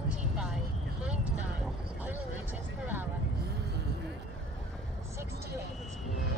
Twenty-five point nine kilometers per hour. 68.